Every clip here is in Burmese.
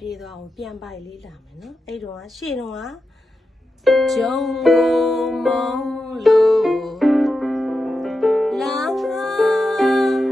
ပြေးသွားအောင်ပြန်ပိုက်လေးလာမယ်နော်အဲ့တော့ကရှေ့တော့ကဂျုံကိုမုံလို့လာ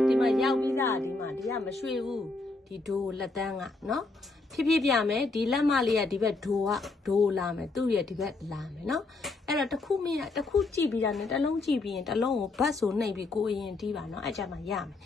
ဒီမှာရောက်ပြီးသားဒီမှာဒီကမရွှေဘူးဒီဒိုလက်တန်းကနော်ဖြည်းဖြည်းပြမယ်ဒီလက်မလေးကဒီဘက်ဒိုကဒိုလာမယ်သူ့ရဲ့ဒီဘက်လာမယ်နော်အဲ့တော့တစ်ခုမရတစ်ခုကြည့်ပြီးတာနဲ့တစ်လုံးကြည့်ပြီးရင်တစ်လုံးကိုဘတ်ဆိုနှိပ်ပြီးကိုယ်ရင်တီးပါနော်အဲ့ကြမှာရမယ်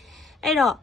အဲ့တော့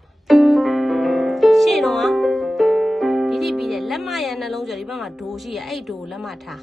နှလုံးကျော်ဒီဘက်မှာဒိုရှိရအဲ့ဒိုလက်မထား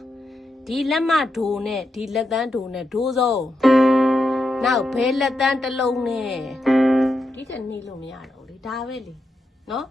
ဒီလက်မဒိုနဲ့ဒီလက်တန်းဒိုနဲ့ဒိုးစုံနောက်ဘဲလက်တန်းတစ်လုံးနဲ့ဒီတက်နေလို့မရတော့ဘူးလေဒါပဲလေနော်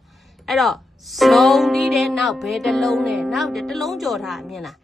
အဲ့တော့စုံဒီတဲ့နောက်ဘဲတစ်လုံးနဲ့နောက်တစ်လုံးကျော်ထားမြင်လား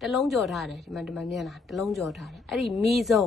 တစ်လုံးကျော်ထားတယ်ဒီမှာဒီမှာမြင်လားတစ်လုံးကျော်ထားတယ်အဲ့ဒီမီးစုံ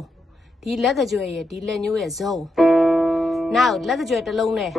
ဒီလက်သကြွယ်ရဲ့ဒီလက်ညိုးရဲ့ဇုံနောက်လက်သကြွယ်တစ်လုံးနဲ့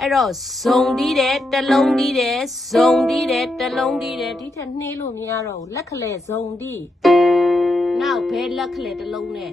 အဲ့တော့ဇုံတီးတယ်တလုံးတီးတယ်ဇုံတီးတယ်တလုံးတီးတယ်ဒီထက်နှေးလို့မရတော့ဘူးလက်ခလဲဇုံတီးနောက်ဘဲလက်ခလဲတလုံးနဲ့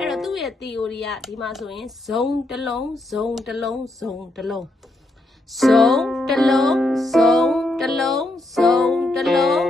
အဲ့တော့သူ့ရဲ့ theory ကဒီမှာဆိုရင်ဇုံတလုံးဇုံတလုံးဇုံတလုံးဇုံတလုံးဇုံတလုံးဇုံတလုံး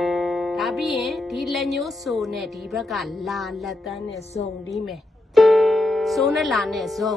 ဒါပြီးရင်ဒီလက်ညိုးဆိုနဲ့ဒီဘက်ကလာလက်တန်းနဲ့ဇုံတီးမယ်ဆိုနဲ့လာနဲ့ဇုံ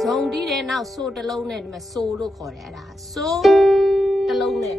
ဇုံတီးတဲ့နောက်ဆိုတစ်လုံးနဲ့ဒီမှာဆိုလို့ခေါ်တယ်အဲ့ဒါဆိုတစ်လုံးနဲ့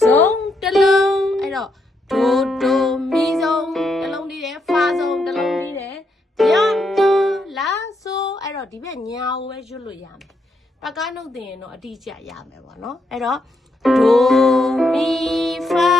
ဇုံတစ်လုံးအဲ့တော့ဒိုဒိုမီဇုံတစ်လုံးတီးတယ်ဖာဇုံတစ်လုံးတီးတယ်ဗျာနိုလာဆိုအဲ့တော့ဒီဘက်ညာကိုပဲရွတ်လို့ရမယ်ပကနုတ်တင်ရင်တော့အတိအကျရမယ်ပေါ့နော်အဲ့တော့ဒိုမီဖာ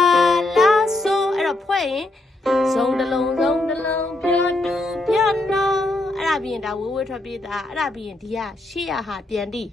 လာဆိုအဲ့တော့ဖွဲ့ရင်ဇုံတစ်လုံးဇုံတစ်လုံးဗျာတူဗျာနိုအဲ့ဒါ ပြီးရင်ဒါဝေးဝေးထွက်ပြေးတာအဲ့ဒါပြီးရင်ဒီကရှေ့ရဟာပြန်တိ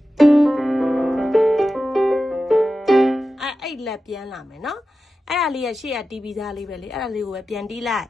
အဲ့အဲ့လက်ပြန်လာမယ်နော်အဲ့ဒါလေးရရှေ့ရတီးပြီးသားလေးပဲလေအဲ့ဒါလေးကိုပဲပြန်တီးလိုက်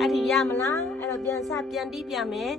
အဲ့ဒီရမလားအဲ့တော့ပြန်စပြန်တီးပြန်မယ်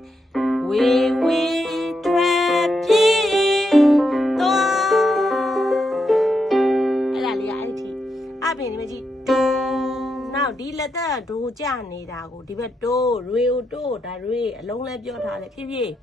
ဝေးဝေး ဒီလက်သက်ကဒိုကြနေတာကိုဒီဘက်တိုးရွေကိုတိုးဒါရွေအလုံးလဲပြောထားတယ်ဖြည်းဖြည်း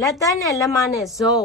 လက်သက်နဲ့လက်မနဲ့ဇုံ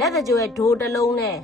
လက်တကြွယ်ဒိုတစ်လုံးနဲ့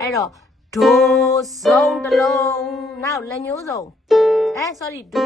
အဲ့တော့ဒိုစုံတစ်လုံးနောက်လက်ညိုးစုံအဲ sorry ဒူ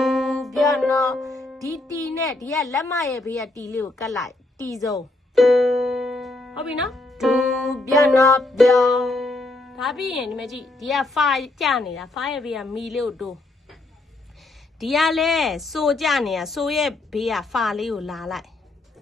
ပြနော်ဒီတီနဲ့ဒီကလက်မရဲ့ဘေးကတီလေးကိုကတ်လိုက်တီစုံဟုတ်ပြီနော်ဒူပြနော်ပြောဒါပြီးရင်ဒီမကြည့်ဒီကဖာကြနေတာဖာရဲ့ဘေးကမီလေးကိုတိုး ဒီကလဲစိုးကြနေတာစိုးရဲ့ဘေးကဖာလေးကိုလာလိုက်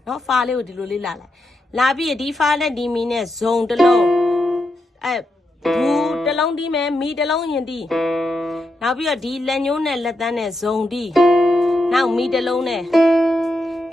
နော်ဖာလေးကိုဒီလိုလေးလာလိုက်လာပြီးရင်ဒီဖာနဲ့ဒီမီနဲ့ဇုံတစ်လုံးအဲဘူးတစ်လုံးတီးမယ်မီတစ်လုံးရင်တီးနောက်ပြီးတော့ဒီလက်ညိုးနဲ့လက်သန်းနဲ့ဇုံတီးနောက်မီတစ်လုံးနဲ့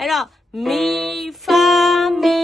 အဲ့တော့မီဖာမီ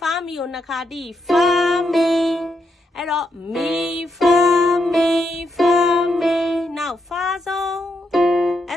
ဖာမီကိုနှစ်ခါတီးဖာမီအဲ့တော့မီဖာမီဖာ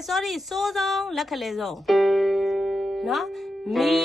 sorry စိုးဆုံးလက်ခလဲဆုံးနော်မီ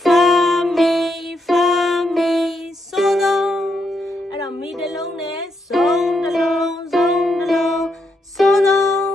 ဖာမီဖာမီစိုးဆုံးအဲ့တော့မီတစ်လုံးနဲ့ဆုံးတစ်လုံးဆုံးတစ်လုံးစိုးဆုံး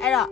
အဲ့တော့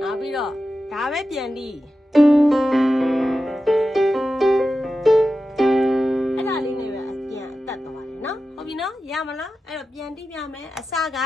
နောက်ပြီးတော့ဒါပဲပြန် đi ရမလားအဲ့တော့ပြန်တိပြမယ်အစက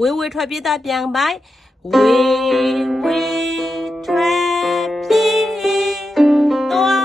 ဝေးဝေးထွက်ပြေးတာပြန်ပိုက်ဝေးဝေးထွက်ပြေးသွား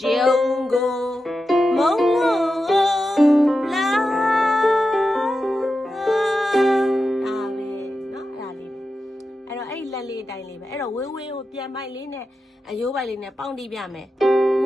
ကျုံကိုမုံလို့လာဒါပဲနော်အဲ့ဒါလေးပဲအဲ့တော့အဲ့ဒီလက်လေးအတိုင်းလေးပဲအဲ့တော့ဝေးဝေးကိုပြန်ပိုက်လေးနဲ့အယိုးပိုက်လေးနဲ့ပေါင်းတီးပြမယ်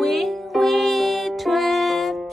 ဝေးဝေး 船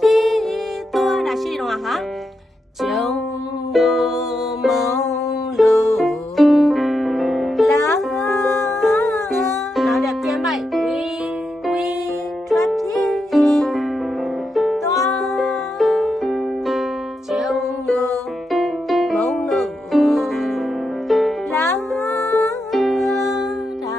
ပြေးသွားတာရှိတယ်တော့ဟာဂျုံမုံလို့လာနောက်တော့ပြန်လိုက်ဝီဝီထွက်ပြေးသွားဂျုံမုံလို့